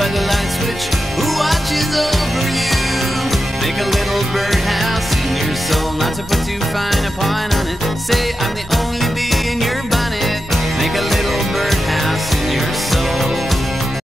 by the light switch who watches over you. Make a little birdhouse in your soul, not to put too fine a point on it.